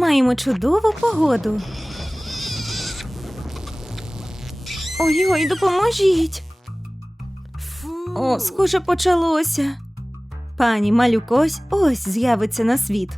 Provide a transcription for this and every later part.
Маємо чудову погоду. Ой-ой, допоможіть. О, схоже, почалося. Пані малюк ось ось з'явиться на світ.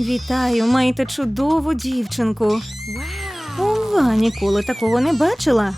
Вітаю, маєте чудову дівчинку. Ова, ніколи такого не бачила.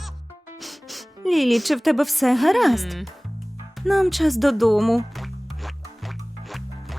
Лілі, чи в тебе все гаразд? Нам час додому.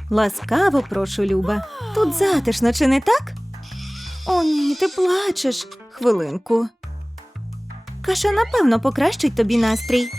Ласкаво прошу, Люба. Тут затишно, чи не так? О, ні, ти плачеш. Хвилинку. Каша, напевно, покращить тобі настрій.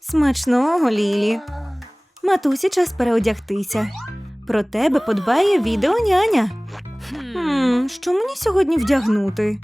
Смачного, Лілі. Матусі час переодягтися. Про тебе подбає відеоняня. Хм, що мені сьогодні вдягнути?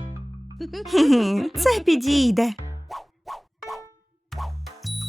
Хі-хі, це підійде.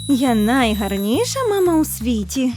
Я найгарніша мама у світі.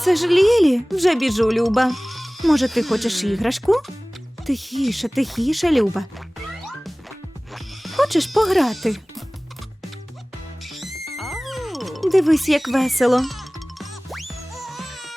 Це ж Лілі, вже біжу, Люба. Може, ти хочеш іграшку? Тихіше, тихіше, Люба. Хочеш пограти? Дивись, як весело.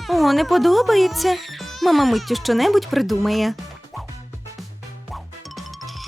О, не подобається. Мама миттю щонебудь придумає.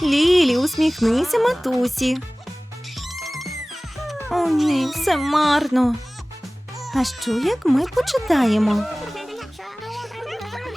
Лілі, усміхнися, матусі. О, ні, все марно. А що як ми почитаємо?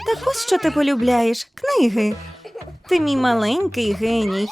Так ось що ти полюбляєш? Книги. Ти мій маленький геній.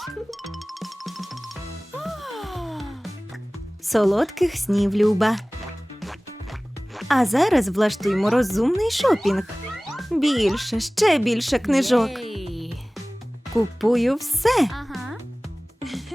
Солодких снів, Люба. А зараз влаштуємо розумний шопінг. Більше, ще більше книжок. Купую все.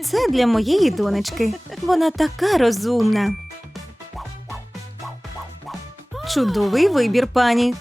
Це для моєї донечки. Вона така розумна. Чудовий вибір, пані.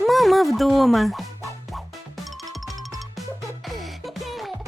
Мама вдома.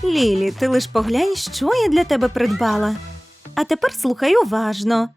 Лілі, ти лиш поглянь, що я для тебе придбала. А тепер слухай уважно.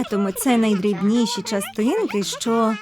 Атоми це найдрібніші частинки, що.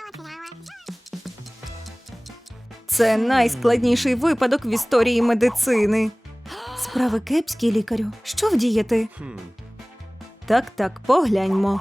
Це найскладніший випадок в історії медицини. Справи кепські, лікарю. Що вдіяти? Так, так, погляньмо.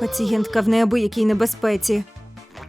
Пацієнтка в неабиякій небезпеці.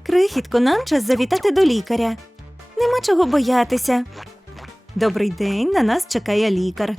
Крихітко, нам час завітати до лікаря. Нема чого боятися. Добрий день, на нас чекає лікар.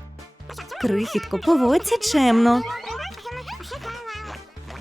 Крихітко, поводься чемно.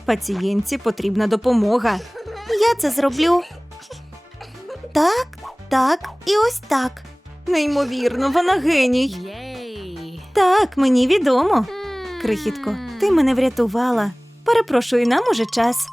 Пацієнтці потрібна допомога. Я це зроблю. Так, так і ось так. Неймовірно, вона геній. Так, мені відомо. Крихітко, ти мене врятувала. Перепрошую, нам уже час.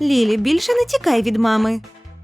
Лілі, більше не тікай від мами.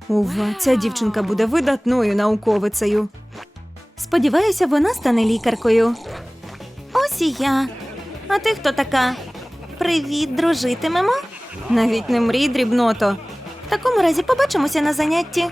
Ува, ця дівчинка буде видатною науковицею. Сподіваюся, вона стане лікаркою. Ось і я. А ти хто така? Привіт, дружитимемо? Навіть не мрій, дрібното. В такому разі побачимося на занятті.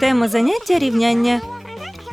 Тема заняття рівняння.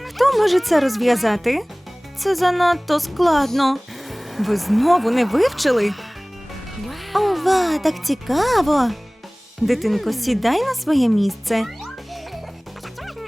Хто може це розв'язати? Це занадто складно. Ви знову не вивчили? Ова, так цікаво. Дитинко, сідай на своє місце.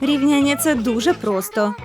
Рівняння це дуже просто.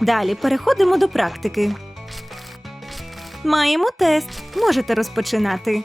Далі переходимо до практики. Маємо тест. Можете розпочинати.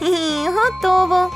І готово.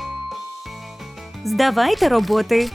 Здавайте роботи.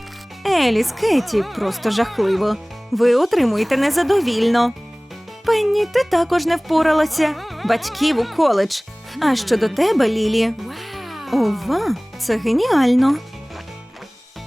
Еліс, Кеті, просто жахливо. Ви отримуєте незадовільно. Пенні, ти також не впоралася. Батьків у коледж. А щодо тебе, Лілі. Ова, це геніально.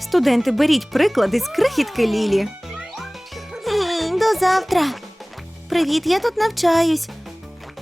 Студенти, беріть приклади з крихітки Лілі. До завтра. Привіт, я тут навчаюсь.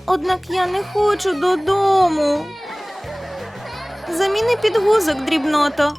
Однак я не хочу додому. Заміни підгузок, дрібното.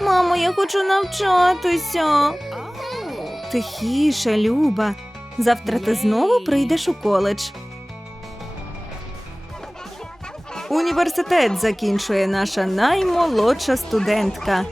Мамо, я хочу навчатися. Тихіше, Люба. Завтра ти знову прийдеш у коледж. Університет закінчує наша наймолодша студентка.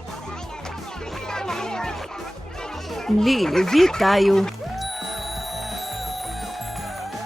Лілі, вітаю.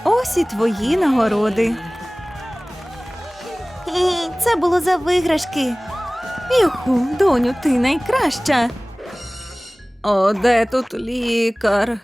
Ось і твої нагороди. Це було за виграшки. Юху, доню, ти найкраща. О, де тут лікар?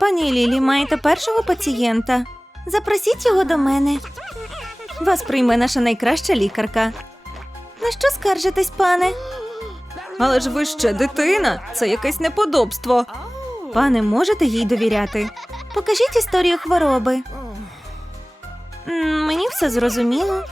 Пані Лілі, маєте першого пацієнта. Запросіть його до мене. Вас прийме наша найкраща лікарка. На що скаржитесь, пане? Але ж ви ще дитина. Це якесь неподобство. Пане, можете їй довіряти? Покажіть історію хвороби. М, Мені все зрозуміло.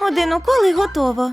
Один укол і готово.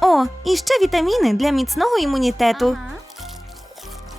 О, і ще вітаміни для міцного імунітету.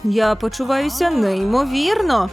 Я почуваюся неймовірно.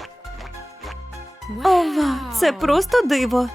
Ова, це просто диво.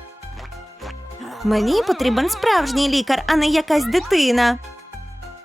Мені потрібен справжній лікар, а не якась дитина.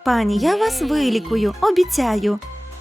Пані, я вас вилікую, обіцяю.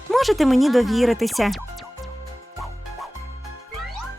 Можете мені довіритися.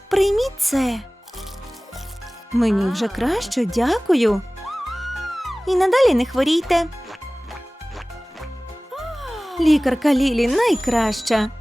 Прийміть це. Мені вже краще, дякую. І надалі не хворійте. Лікарка Лілі найкраща.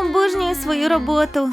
Обожнюю свою роботу.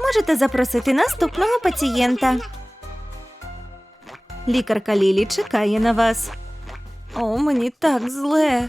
Можете запросити наступного пацієнта. Лікарка Лілі чекає на вас. О, мені так зле.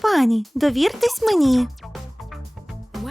Пані, довіртесь мені.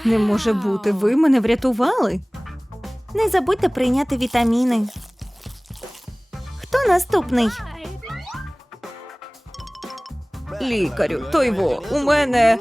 Не може бути, ви мене врятували. Не забудьте прийняти вітаміни. Хто наступний? Лікарю, той во, у мене.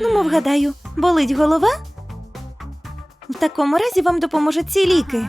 Ну, мов гадаю, болить голова? В такому разі вам допоможуть ці ліки.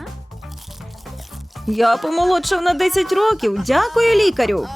Я помолодшав на 10 років. Дякую, лікарю.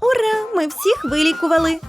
Ура! Ми всіх вилікували.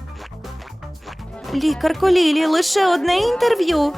Лікарко Лілі, лише одне інтерв'ю.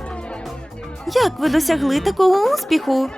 Як ви досягли такого успіху?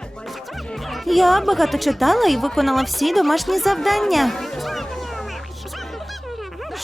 Я багато читала і виконала всі домашні завдання.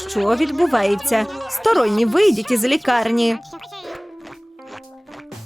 Що відбувається? Сторонні вийдіть із лікарні.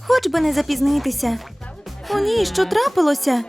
Хоч би не запізнитися. О, ні, що трапилося?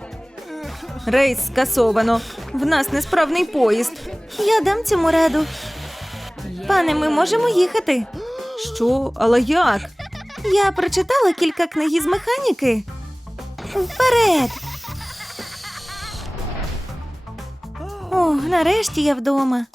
Рейс скасовано. В нас несправний поїзд. Я дам цьому раду. Пане, ми можемо їхати. Що? Але як? Я прочитала кілька книг із механіки. Вперед! Нарешті я вдома.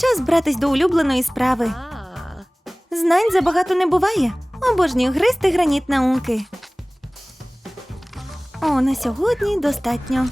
Час братись до улюбленої справи. Знань забагато не буває. Обожнюю гристи граніт науки. О, на сьогодні достатньо.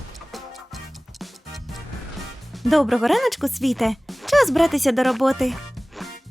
Доброго раночку, світе. Час братися до роботи.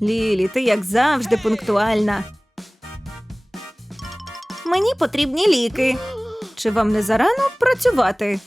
Лілі, ти як завжди пунктуальна. Мені потрібні ліки. Чи вам не зарано працювати?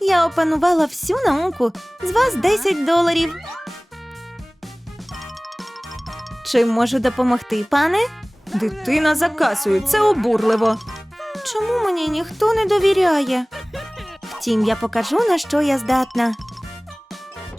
Я опанувала всю науку. З вас 10 доларів. Чим можу допомогти, пане? Дитина за касою, це обурливо. Чому мені ніхто не довіряє? Втім, я покажу, на що я здатна.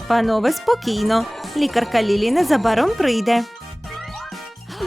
Панове, спокійно. Лікарка Лілі незабаром прийде.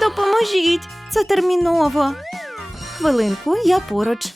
Допоможіть, це терміново. Хвилинку, я поруч.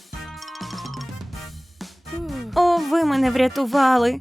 О, ви мене врятували.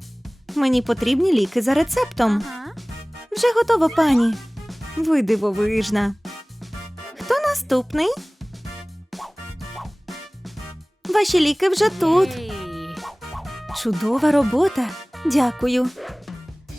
Мені потрібні ліки за рецептом. Вже готово, пані. Ви дивовижна. Хто наступний? Ваші ліки вже тут. Чудова робота. Дякую.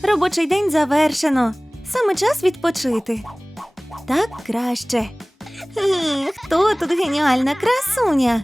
Робочий день завершено. Саме час відпочити. Так краще. Хто тут геніальна красуня?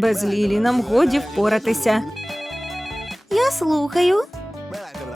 Без Лілі нам годі впоратися. Я слухаю.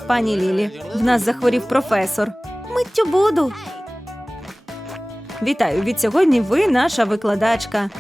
Пані Лілі, в нас захворів професор. Миттю буду. Вітаю, від сьогодні ви наша викладачка.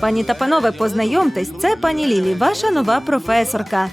Пані та панове, познайомтесь, це пані Лілі, ваша нова професорка.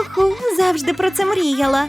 Юху, завжди про це мріяла.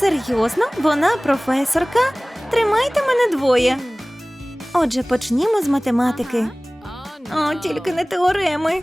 Серйозно, вона професорка? Тримайте мене двоє. Отже, почнімо з математики. О, тільки не теореми.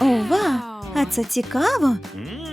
Ова, а це цікаво.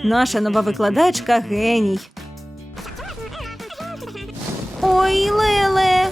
Наша нова викладачка геній. Ой, Леле.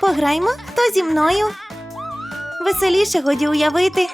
Пограймо, хто зі мною? Веселіше годі уявити.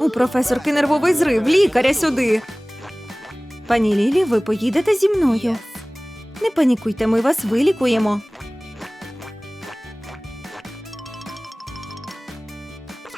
У професорки нервовий зрив, лікаря сюди. Пані Лілі, ви поїдете зі мною. Не панікуйте, ми вас вилікуємо.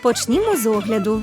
Почнімо з огляду.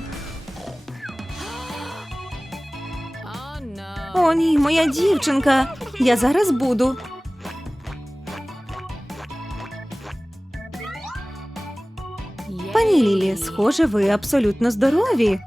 О, ні, моя дівчинка. Я зараз буду. Пані Лілі, схоже, ви абсолютно здорові.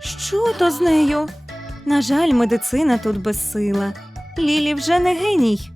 Що то з нею? На жаль, медицина тут безсила. Лілі вже не геній.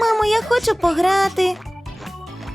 Мамо, я хочу пограти.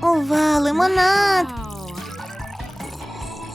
Ова, лимонад.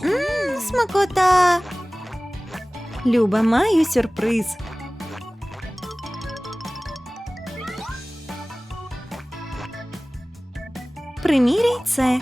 Мм, смакота. Люба, маю сюрприз. Приміряй це.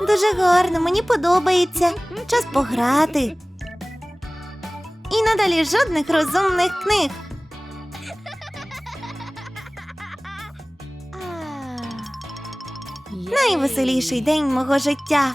Дуже гарно, мені подобається. Час пограти. І надалі жодних розумних книг. Найвеселіший день мого життя.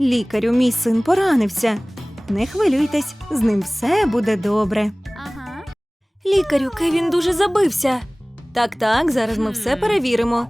Лікарю, мій син поранився. Не хвилюйтесь, з ним все буде добре. Лікарю, Кевін дуже забився. Так, так, зараз ми все перевіримо.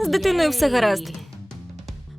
З дитиною все гаразд.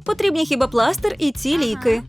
Потрібні хіба пластир і ці ліки.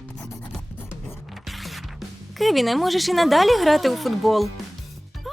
Кевіне, можеш і надалі грати у футбол.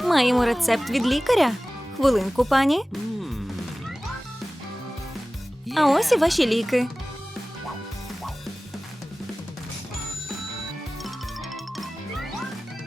Маємо рецепт від лікаря. Хвилинку, пані. А ось і ваші ліки.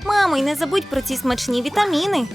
Мамо, й не забудь про ці смачні вітаміни.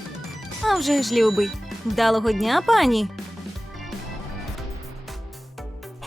А вже ж, любий. Вдалого дня, пані.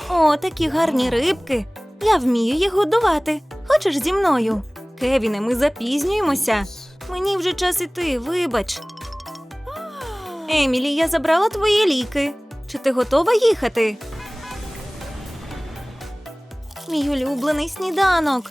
О, такі гарні рибки. Я вмію їх годувати. Хочеш зі мною? Кевіне, ми запізнюємося. Мені вже час іти, вибач. Емілі, я забрала твої ліки. Чи ти готова їхати? Мій улюблений сніданок.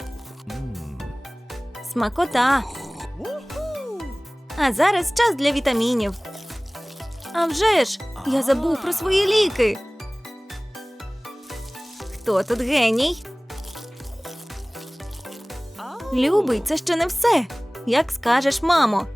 Смакота. А зараз час для вітамінів. А вже ж, я забув про свої ліки. Хто тут геній? Любий, це ще не все. Як скажеш, мамо.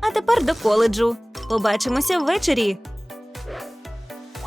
А тепер до коледжу. Побачимося ввечері.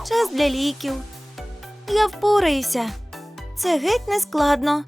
Час для ліків. Я впораюся. Це геть не складно.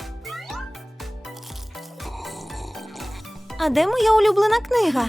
А де моя улюблена книга?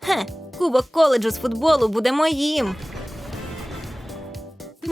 Хе, кубок коледжу з футболу буде моїм.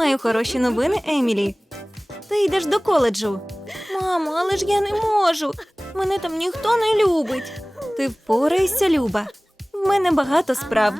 Маю хороші новини, Емілі. Ти йдеш до коледжу. Мамо, але ж я не можу. Мене там ніхто не любить. Ти впорайся, Люба. В мене багато справ.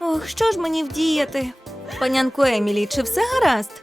Ох, що ж мені вдіяти? Панянко Емілі, чи все гаразд?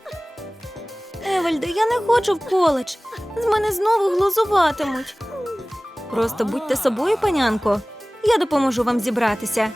Евельде, я не хочу в коледж. З мене знову глузуватимуть. Просто будьте собою, панянко. Я допоможу вам зібратися.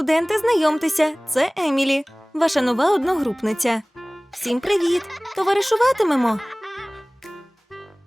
Студенти, знайомтеся, це Емілі, ваша нова одногрупниця. Всім привіт! Товаришуватимемо.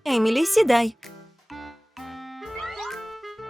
Емілі, сідай.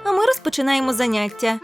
А ми розпочинаємо заняття.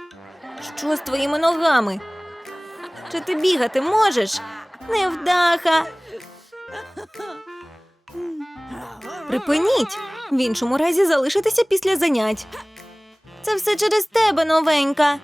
Що з твоїми ногами? Чи ти бігати можеш? Невдаха. Припиніть. В іншому разі залишитися після занять. Це все через тебе, новенька.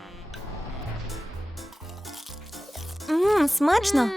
Мм, смачно.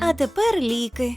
А тепер ліки.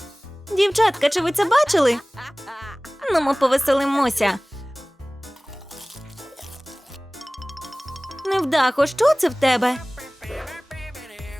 Дівчатка, чи ви це бачили? Ну, ми повеселимося. Невдахо, що це в тебе?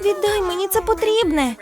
Віддай мені це потрібне.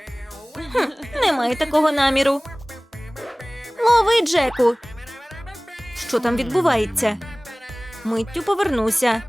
Хм, немає такого наміру. Лови, Джеку. Що там відбувається? Миттю повернуся.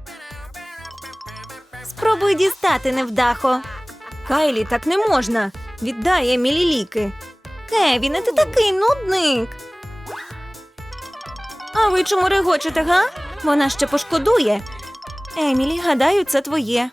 Спробуй дістати невдахо. Кайлі, так не можна. Віддай Емілі ліки. Кевіне, ти такий нудник. А ви чому регочете, га? Вона ще пошкодує. Емілі, гадаю, це твоє.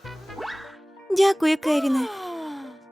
Дякую, Кевіне.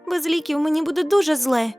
Без ліків мені буде дуже зле.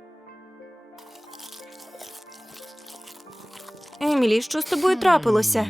Емілі, що з тобою трапилося?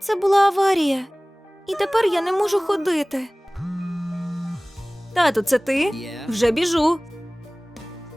Це була аварія. І тепер я не можу ходити. Тату, це ти? Вже біжу.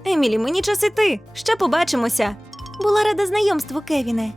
Емілі, мені час іти. Ще побачимося. Була рада знайомству, Кевіне.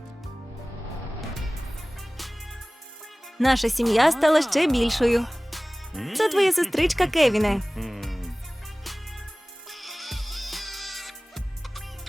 Наша сім'я стала ще більшою. Це твоя сестричка Кевіне.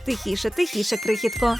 Тихіше, тихіше, крихітко.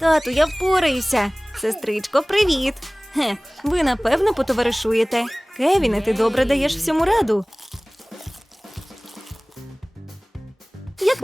Тату, я впораюся. Сестричко, привіт. Хе, ви напевно потоваришуєте. Кевіне, ти добре даєш всьому раду.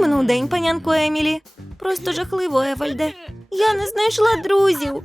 Минув день, панянко Емілі? Просто жахливо, Евальде. Я не знайшла друзів.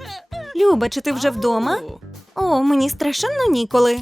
Люба, чи ти вже вдома? О, мені страшенно ніколи.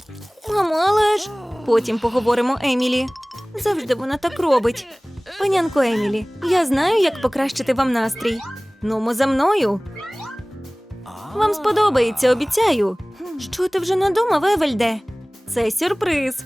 Мамо, але ж. Потім поговоримо, Емілі. Завжди вона так робить. Панянко Емілі, я знаю, як покращити вам настрій. Нумо за мною. Вам сподобається, обіцяю. Що ти вже надумав, Евельде? Це сюрприз.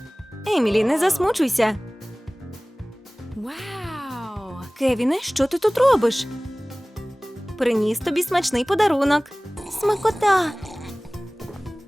Емілі, не засмучуйся. Wow. Кевіне, що ти тут робиш? Приніс тобі смачний подарунок. Смакота.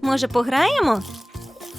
Може, пограємо?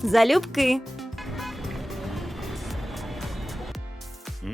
Залюбки.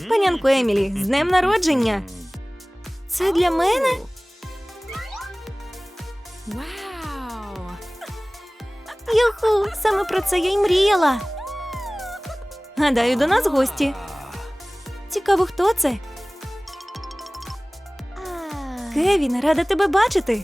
Панянко Емілі, з днем народження. Це для мене? Wow. Юху, саме про це я й мріяла. Гадаю, до нас гості. Цікаво, хто це? Кевін, рада тебе бачити.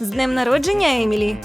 З днем народження, Емілі.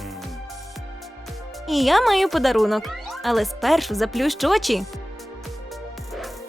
І я маю подарунок, але спершу заплющ очі.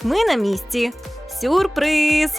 Ми на місці. Сюрприз.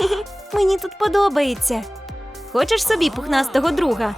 Мені тут подобається. Хочеш собі пухнастого друга?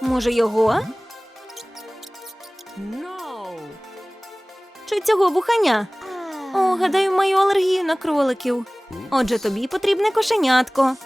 Може, його? Чи цього вуханя? О, гадаю, маю алергію на кроликів. Отже, тобі потрібне кошенятко.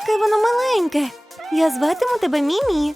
Яке воно маленьке. Я зватиму тебе Мімі.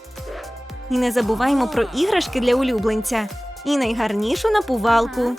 І не забуваймо про іграшки для улюбленця. І найгарнішу напувалку.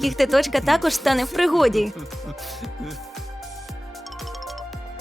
Кіхтеточка також стане в пригоді.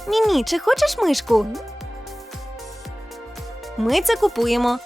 Мімі, чи хочеш мишку? Ми це купуємо.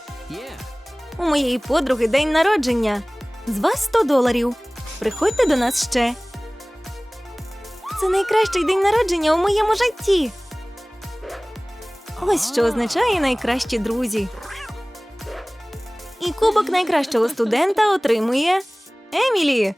У моєї подруги день народження. З вас 100 доларів. Приходьте до нас ще. Це найкращий день народження у моєму житті. Ось що означає найкращі друзі. І кубок найкращого студента отримує Емілі.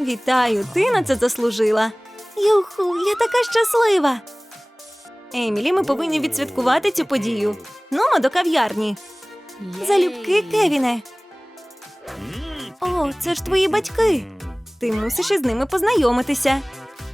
Вітаю, ти на це заслужила. Юху, я така щаслива. Емілі, ми повинні відсвяткувати цю подію. Нумо до кав'ярні. Залюбки, Кевіне. О, це ж твої батьки. Ти мусиш із ними познайомитися.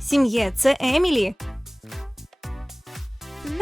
Сім'є, це Емілі.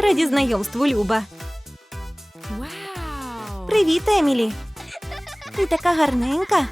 Раді знайомству, Люба. Привіт, Емілі. Ти така гарненька.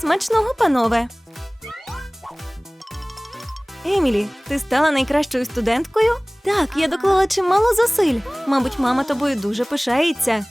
Смачного, панове. Емілі, ти стала найкращою студенткою? Так, я доклала чимало зусиль. Мабуть, мама тобою дуже пишається.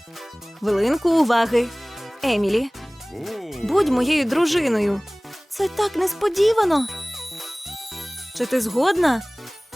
Хвилинку уваги. Емілі, будь моєю дружиною. Це так несподівано. Чи ти згодна?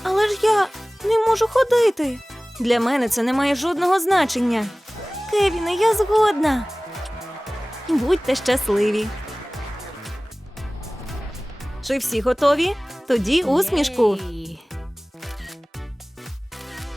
Але ж я не можу ходити. Для мене це не має жодного значення. Кевіне, я згодна. Будьте щасливі. Чи всі готові? Тоді усмішку.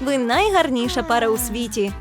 Ви найгарніша пара у світі.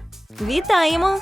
Вітаємо!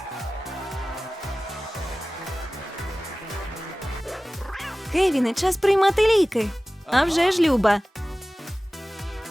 Кевіне, час приймати ліки. А вже ж Люба.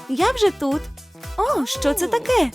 Я вже тут. О, що це таке?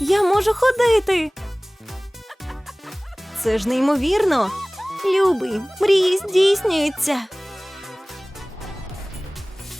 Я можу ходити. Це ж неймовірно. Любий, мрії здійснюються.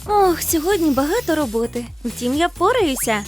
Ох, сьогодні багато роботи. Втім, я впораюся.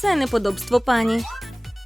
Це неподобство, пані.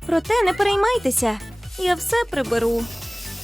Проте не переймайтеся. Я все приберу.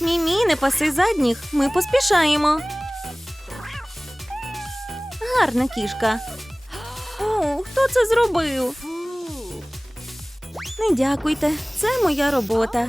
Мімі, не паси задніх, ми поспішаємо. Гарна кішка. О, хто це зробив? Не дякуйте, це моя робота.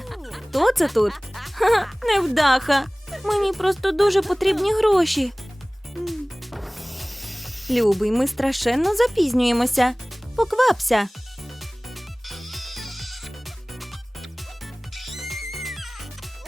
Хто це тут? Ха, невдаха. Мені просто дуже потрібні гроші. Любий, ми страшенно запізнюємося. Поквапся.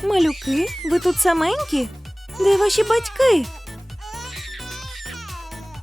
Малюки, ви тут саменькі? Де ваші батьки?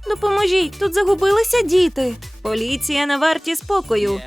Допоможіть, тут загубилися діти. Поліція на варті спокою.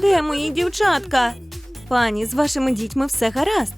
Де мої дівчатка? Пані, з вашими дітьми все гаразд.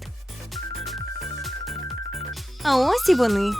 А ось і вони.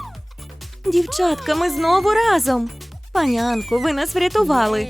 Дівчатка, ми знову разом. Панянку, ви нас врятували.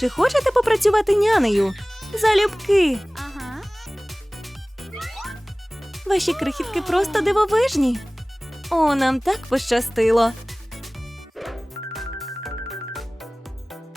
Чи хочете попрацювати нянею? Залюбки. Ваші крихітки просто дивовижні. О, нам так пощастило.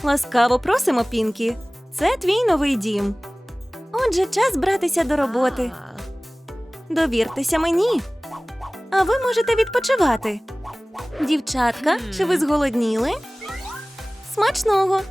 Ласкаво просимо, Пінкі. Це твій новий дім. Отже, час братися до роботи. Довіртеся мені. А ви можете відпочивати. Дівчатка, чи ви зголодніли? Смачного.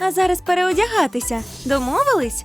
А зараз переодягатися. Домовились?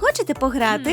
Хочете пограти?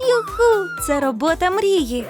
Юху! Це робота мрії.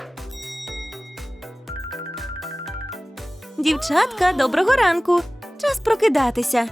Дівчатка, доброго ранку. Час прокидатися.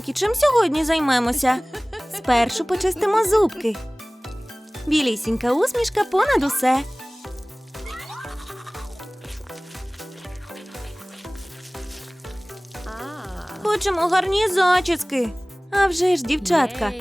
Няне чим сьогодні займемося? Спершу почистимо зубки. Білісінька усмішка понад усе. Хочемо гарні зачіски. А вже ж, дівчатка.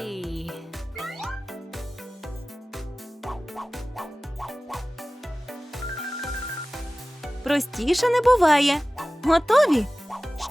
Простіше не буває. Готові?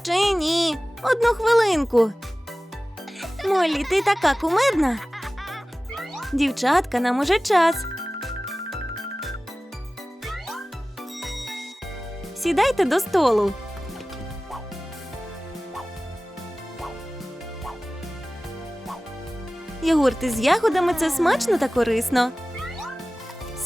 Ще ні. Одну хвилинку. Моллі, ти така кумедна. Дівчатка, нам уже час. Сідайте до столу. Йогурти з ягодами це смачно та корисно.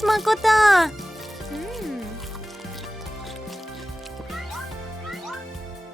Смакота!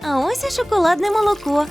А ось і шоколадне молоко.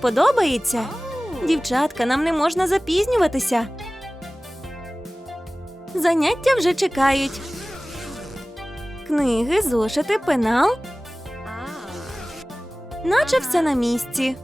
Подобається? Дівчатка, нам не можна запізнюватися. Заняття вже чекають. Книги, зошити, пенал, наче все на місці.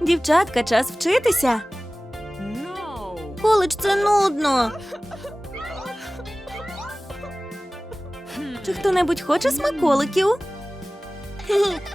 Дівчатка, час вчитися. Коледж це нудно. Чи хто-небудь хоче смаколиків?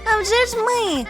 А вже ж ми.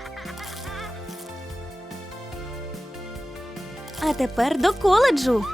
А тепер до коледжу.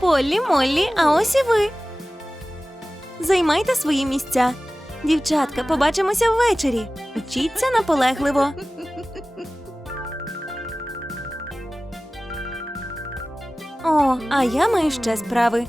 Поллі, Моллі, а ось і ви. Займайте свої місця. Дівчатка, побачимося ввечері. Вчіться наполегливо. А я маю ще справи.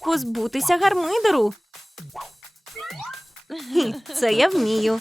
Позбутися гармидеру. Хі, Це я вмію.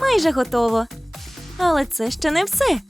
Майже готово. Але це ще не все.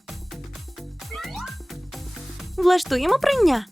Влаштуємо прання.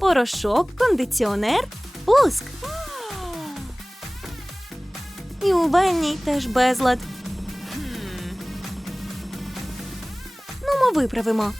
Порошок, кондиціонер, пуск. І у ванні теж безлад. Ну, ми виправимо.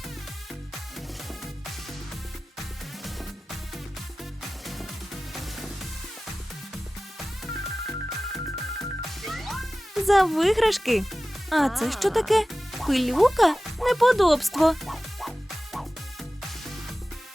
За виграшки. А це що таке? Пилюка? Неподобство.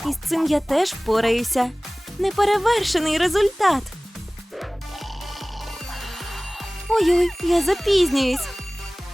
І з цим я теж впораюся. Неперевершений результат. Ой-ой, я запізнююсь.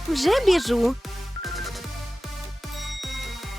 Вже біжу.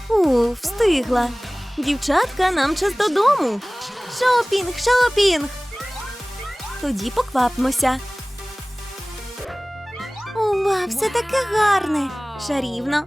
У, встигла. Дівчатка, нам час додому. Шопінг, шопінг. Тоді поквапмося. все таке гарне. Шарівно.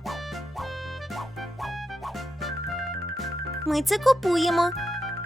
Ми це купуємо.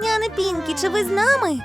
Няне Пінкі, чи ви з нами?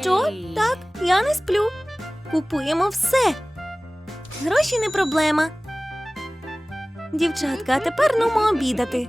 Що? Так, я не сплю. Купуємо все. Гроші не проблема. Дівчатка, а тепер нумо обідати.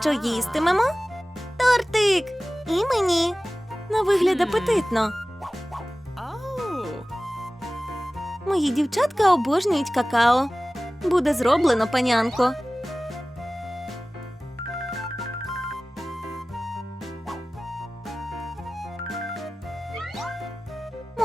Що їстимемо? Тортик! І мені. На вигляд апетитно. Мої дівчатка обожнюють какао. Буде зроблено, панянко.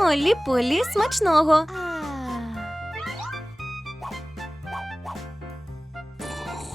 Моллі Полі смачного.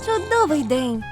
Чудовий день.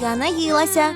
Я наїлася.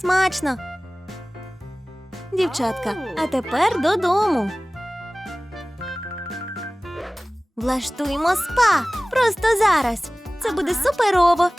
Смачно. Дівчатка, а тепер додому. Влаштуємо спа просто зараз. Це буде суперово.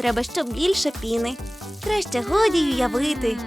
Треба щоб більше піни. Краще годі уявити.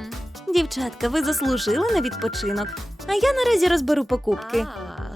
Дівчатка, ви заслужили на відпочинок. А я наразі розберу покупки.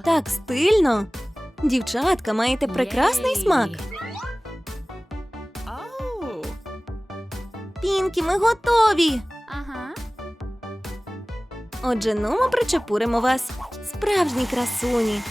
Так стильно. Дівчатка, маєте прекрасний смак. Пінкі, ми готові. Ага. Отже, ну ми причепуримо вас. Справжні красуні.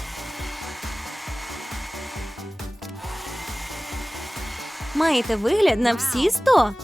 Маєте вигляд на всі сто.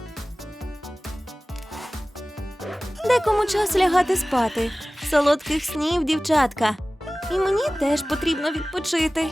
Декому час лягати спати. Солодких снів, дівчатка. І мені теж потрібно відпочити.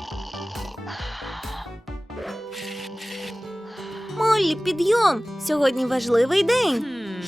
Моллі, підйом! Сьогодні важливий день.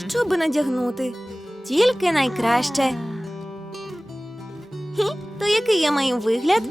Що би надягнути? Тільки найкраще. Хі, то який я маю вигляд?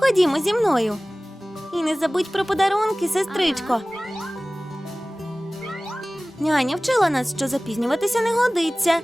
Ходімо зі мною. І не забудь про подарунки, сестричко. Няня вчила нас, що запізнюватися не годиться.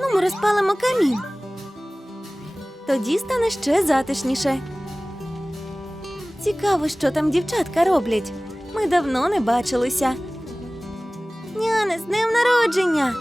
Ну, ми розпалимо камін. Тоді стане ще затишніше. Цікаво, що там дівчатка роблять. Ми давно не бачилися. Няне, з днем народження.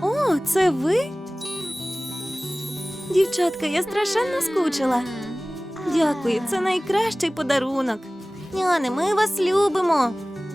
О, це ви? Дівчатка, я страшенно скучила. Дякую, це найкращий подарунок. Няне, ми вас любимо.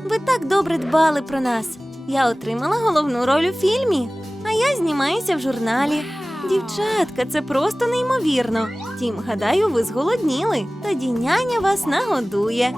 Ви так добре дбали про нас. Я отримала головну роль у фільмі, а я знімаюся в журналі. Дівчатка, це просто неймовірно. Тім, гадаю, ви зголодніли. Тоді няня вас нагодує.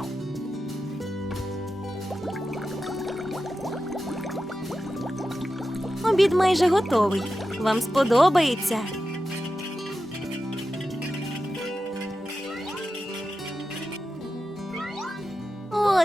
Обід майже готовий. Вам сподобається.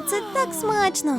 Це так смачно.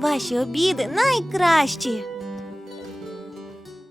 Ваші обіди найкращі.